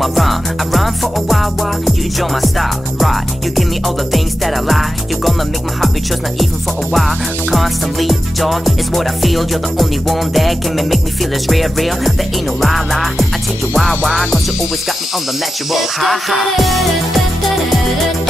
my rhyme. I rhyme for a while while you enjoy my style. Right, you give me all the things that I like. You're gonna make my heart rejoice, not even for a while. Constantly, joy is what I feel. You're the only one that can make me feel it's real, real. There ain't no lie, lie. I take you why, why? Cause you always got me on the natural high, high.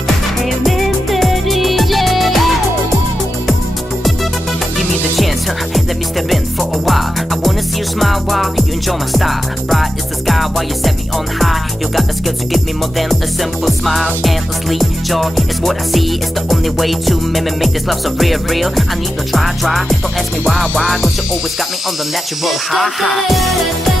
Me the chance, huh? Let me step in for a while. I wanna see you smile while you enjoy my style. Bright is the sky while you set me on high. You got the skill to give me more than a simple smile. Endlessly, joy is what I see. It's the only way to make me make this love so real, real. I need no try, try. Don't ask me why, why. Cause you always got me on the natural high, high.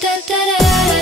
da da da